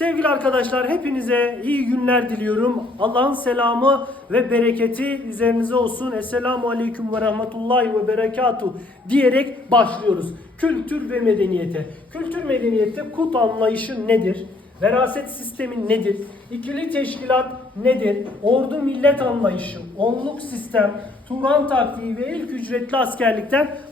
Sevgili arkadaşlar hepinize iyi günler diliyorum. Allah'ın selamı ve bereketi üzerinize olsun. Esselamu Aleyküm ve Rahmetullahi ve Berekatuhu diyerek başlıyoruz. Kültür ve medeniyete. Kültür medeniyette kut anlayışı nedir? Veraset sistemi nedir? İkili teşkilat nedir? Ordu millet anlayışı, onluk sistem, Turan taktiği ve ilk ücretli askerlikten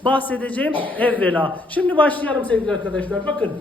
bahsedeceğim evvela. Şimdi başlayalım sevgili arkadaşlar. Bakın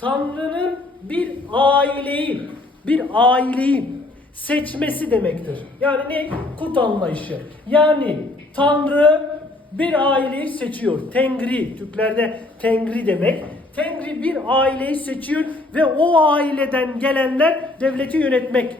Tanrı'nın bir aileyi, bir aileyi seçmesi demektir. Yani ne? Kut anlayışı. Yani Tanrı bir aileyi seçiyor. Tengri, Türklerde Tengri demek. Tengri bir aileyi seçiyor ve o aileden gelenler devleti yönetmek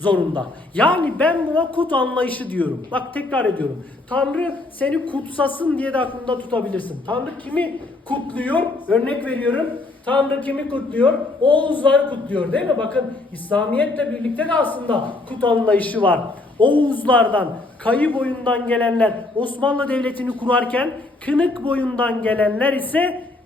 zorunda. Yani ben buna kut anlayışı diyorum. Bak tekrar ediyorum. Tanrı seni kutsasın diye de aklında tutabilirsin. Tanrı kimi kutluyor? Örnek veriyorum. Tanrı kimi kutluyor? Oğuzları kutluyor değil mi? Bakın İslamiyetle birlikte de aslında kut anlayışı var. Oğuzlardan, Kayı boyundan gelenler Osmanlı Devleti'ni kurarken Kınık boyundan gelenler ise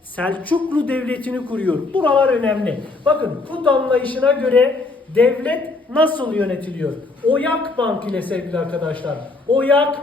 Selçuklu Devleti'ni kuruyor. Buralar önemli. Bakın kut anlayışına göre devlet nasıl yönetiliyor? Oyak Bank ile sevgili arkadaşlar. Oyak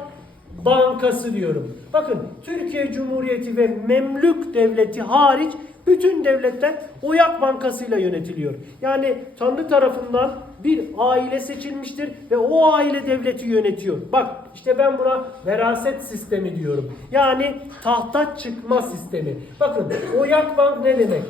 Bankası diyorum. Bakın Türkiye Cumhuriyeti ve Memlük Devleti hariç bütün devletler Oyak Bankası ile yönetiliyor. Yani Tanrı tarafından bir aile seçilmiştir ve o aile devleti yönetiyor. Bak işte ben buna veraset sistemi diyorum. Yani tahta çıkma sistemi. Bakın Oyak Bank ne demek?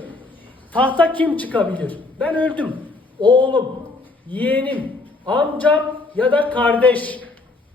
Tahta kim çıkabilir? Ben öldüm. Oğlum, yeğenim, amcam ya da kardeş.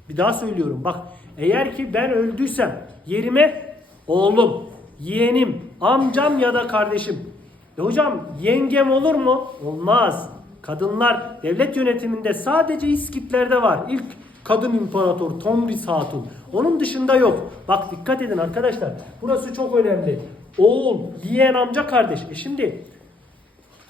Bir daha söylüyorum bak eğer ki ben öldüysem yerime oğlum, yeğenim, amcam ya da kardeşim. E hocam yengem olur mu? Olmaz. Kadınlar devlet yönetiminde sadece İskitlerde var. İlk kadın imparator Tomris Hatun. Onun dışında yok. Bak dikkat edin arkadaşlar. Burası çok önemli. Oğul, yeğen, amca, kardeş. E şimdi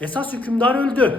esas hükümdar öldü.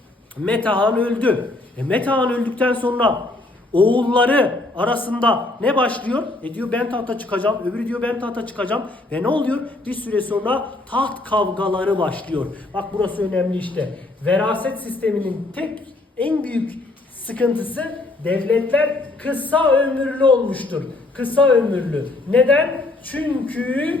Metahan öldü. E Metahan öldükten sonra oğulları arasında ne başlıyor? E diyor ben tahta çıkacağım. Öbürü diyor ben tahta çıkacağım. Ve ne oluyor? Bir süre sonra taht kavgaları başlıyor. Bak burası önemli işte. Veraset sisteminin tek en büyük sıkıntısı devletler kısa ömürlü olmuştur. Kısa ömürlü. Neden? Çünkü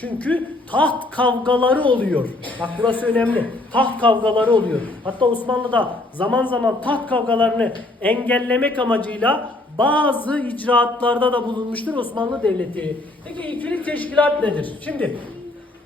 çünkü taht kavgaları oluyor. Bak burası önemli. Taht kavgaları oluyor. Hatta Osmanlı'da zaman zaman taht kavgalarını engellemek amacıyla bazı icraatlarda da bulunmuştur Osmanlı Devleti. Peki ikili teşkilat nedir? Şimdi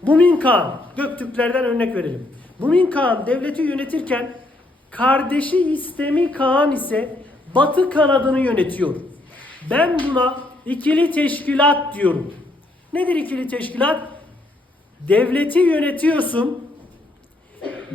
Bumin Kağan, Göktürklerden örnek verelim. Bumin Kağan devleti yönetirken kardeşi İstemi Kağan ise batı kanadını yönetiyor. Ben buna ikili teşkilat diyorum. Nedir ikili teşkilat? Devleti yönetiyorsun.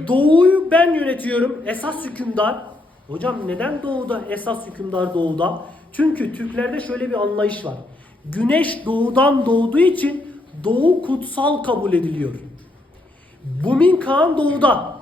Doğuyu ben yönetiyorum. Esas hükümdar. Hocam neden doğuda esas hükümdar doğuda? Çünkü Türklerde şöyle bir anlayış var. Güneş doğudan doğduğu için doğu kutsal kabul ediliyor. Bumin Kağan doğuda.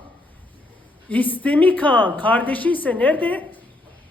İstemi Kağan kardeşi ise nerede?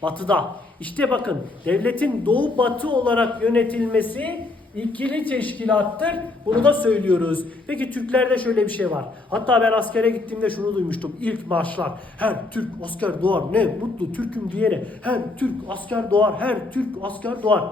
Batıda. İşte bakın devletin doğu batı olarak yönetilmesi ikili teşkilattır. Bunu da söylüyoruz. Peki Türklerde şöyle bir şey var. Hatta ben askere gittiğimde şunu duymuştum. İlk marşlar. Her Türk asker doğar. Ne mutlu Türk'üm diyene. Her Türk asker doğar. Her Türk asker doğar.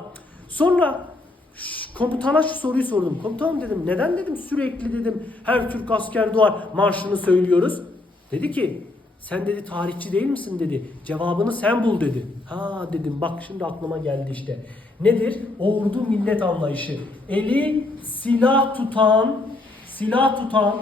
Sonra Komutana şu soruyu sordum. Komutanım dedim neden dedim sürekli dedim her Türk asker doğar marşını söylüyoruz. Dedi ki sen dedi tarihçi değil misin dedi. Cevabını sen bul dedi. Ha dedim bak şimdi aklıma geldi işte. Nedir? Ordu millet anlayışı. Eli silah tutan, silah tutan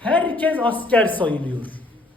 herkes asker sayılıyor.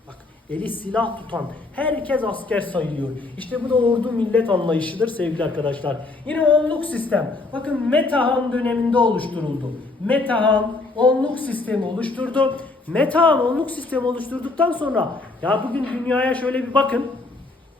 Bak eli silah tutan herkes asker sayılıyor. İşte bu da ordu millet anlayışıdır sevgili arkadaşlar. Yine onluk sistem. Bakın Metahan döneminde oluşturuldu. Metahan onluk sistemi oluşturdu. Metahan onluk sistemi oluşturduktan sonra ya bugün dünyaya şöyle bir bakın.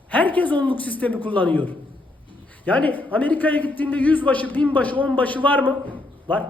Herkes onluk sistemi kullanıyor. Yani Amerika'ya gittiğinde yüzbaşı, binbaşı, onbaşı var mı? Var.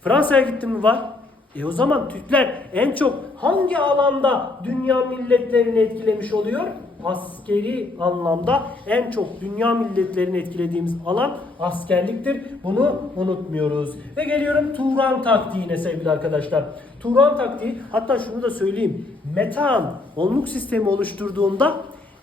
Fransa'ya gittin mi? Var. E o zaman Türkler en çok hangi alanda dünya milletlerini etkilemiş oluyor? Askeri anlamda en çok dünya milletlerini etkilediğimiz alan askerliktir. Bunu unutmuyoruz. Ve geliyorum Turan taktiğine sevgili arkadaşlar. Turan taktiği hatta şunu da söyleyeyim. Metehan onluk sistemi oluşturduğunda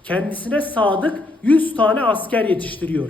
kendisine sadık 100 tane asker yetiştiriyor.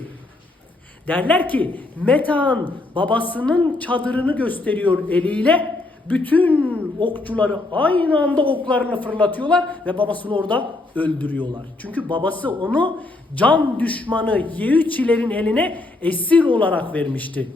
Derler ki Metehan babasının çadırını gösteriyor eliyle. Bütün okçuları aynı anda oklarını fırlatıyorlar ve babasını orada öldürüyorlar. Çünkü babası onu can düşmanı Yeüçilerin eline esir olarak vermişti.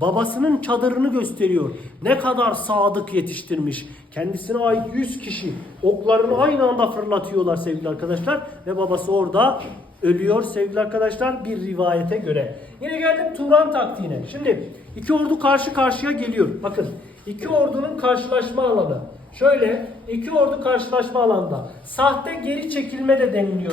Babasının çadırını gösteriyor. Ne kadar sadık yetiştirmiş. Kendisine ait 100 kişi oklarını aynı anda fırlatıyorlar sevgili arkadaşlar. Ve babası orada ölüyor sevgili arkadaşlar bir rivayete göre. Yine geldim Turan taktiğine. Şimdi iki ordu karşı karşıya geliyor. Bakın iki ordunun karşılaşma alanı. Şöyle iki ordu karşılaşma alanda. Sahte geri çekilme de deniliyor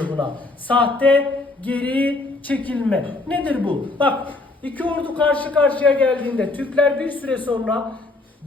buna. Sahte geri çekilme. Nedir bu? Bak iki ordu karşı karşıya geldiğinde Türkler bir süre sonra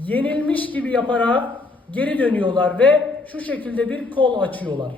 yenilmiş gibi yaparak geri dönüyorlar ve şu şekilde bir kol açıyorlar.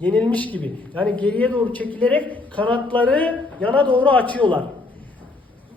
Yenilmiş gibi. Yani geriye doğru çekilerek kanatları yana doğru açıyorlar.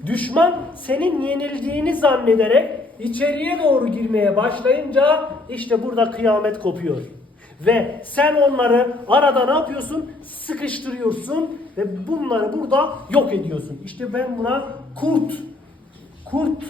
Düşman senin yenildiğini zannederek içeriye doğru girmeye başlayınca işte burada kıyamet kopuyor. Ve sen onları arada ne yapıyorsun? Sıkıştırıyorsun ve bunları burada yok ediyorsun. İşte ben buna kurt, kurt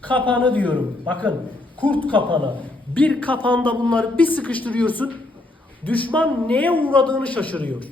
kapanı diyorum. Bakın kurt kapanı. Bir kapanda bunları bir sıkıştırıyorsun. Düşman neye uğradığını şaşırıyor.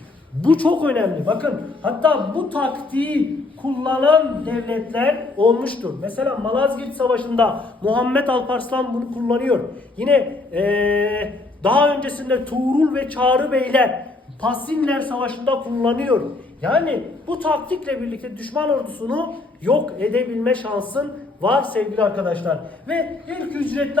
Bu çok önemli. Bakın hatta bu taktiği kullanan devletler olmuştur. Mesela Malazgirt Savaşı'nda Muhammed Alparslan bunu kullanıyor. Yine eee, daha öncesinde Tuğrul ve Çağrı Beyler Pasinler Savaşı'nda kullanıyor. Yani bu taktikle birlikte düşman ordusunu yok edebilme şansın var sevgili arkadaşlar. Ve ilk ücretli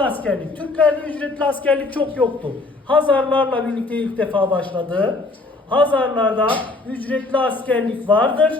askerlik. Türklerde ücretli askerlik çok yoktu. Hazarlarla birlikte ilk defa başladı. Hazarlarda ücretli askerlik vardır.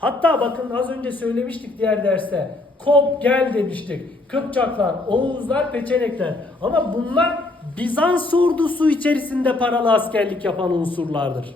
Hatta bakın az önce söylemiştik diğer derste. Kop gel demiştik. Kıpçaklar, Oğuzlar, Peçenekler. Ama bunlar Bizans ordusu içerisinde paralı askerlik yapan unsurlardır.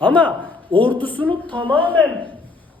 Ama ordusunu tamamen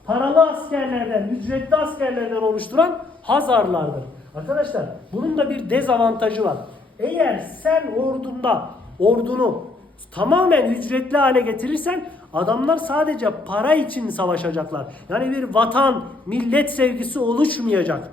paralı askerlerden, ücretli askerlerden oluşturan Hazarlardır. Arkadaşlar bunun da bir dezavantajı var. Eğer sen ordunda ordunu tamamen ücretli hale getirirsen adamlar sadece para için savaşacaklar. Yani bir vatan, millet sevgisi oluşmayacak.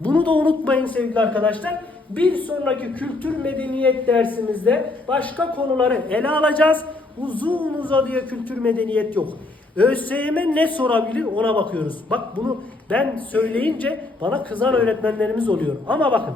Bunu da unutmayın sevgili arkadaşlar. Bir sonraki kültür medeniyet dersimizde başka konuları ele alacağız. Uzun uzadıya kültür medeniyet yok. ÖSYM ne sorabilir ona bakıyoruz. Bak bunu ben söyleyince bana kızan öğretmenlerimiz oluyor. Ama bakın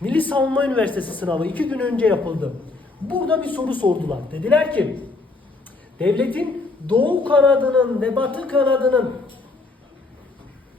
Milli Savunma Üniversitesi sınavı iki gün önce yapıldı. Burada bir soru sordular. Dediler ki devletin doğu kanadının ve batı kanadının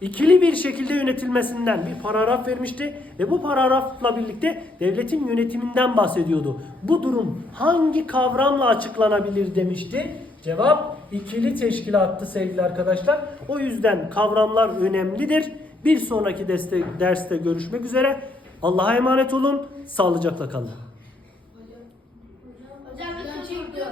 ikili bir şekilde yönetilmesinden bir paragraf vermişti ve bu paragrafla birlikte devletin yönetiminden bahsediyordu. Bu durum hangi kavramla açıklanabilir demişti. Cevap ikili teşkilattı sevgili arkadaşlar. O yüzden kavramlar önemlidir. Bir sonraki derste, derste görüşmek üzere. Allah'a emanet olun. Sağlıcakla kalın.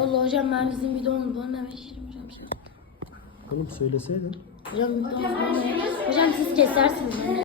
Oldu hocam ben bizim videomuz bana demiştim hocam şey. Oğlum söyleseydin. Hocam videomuz Hocam siz kesersiniz.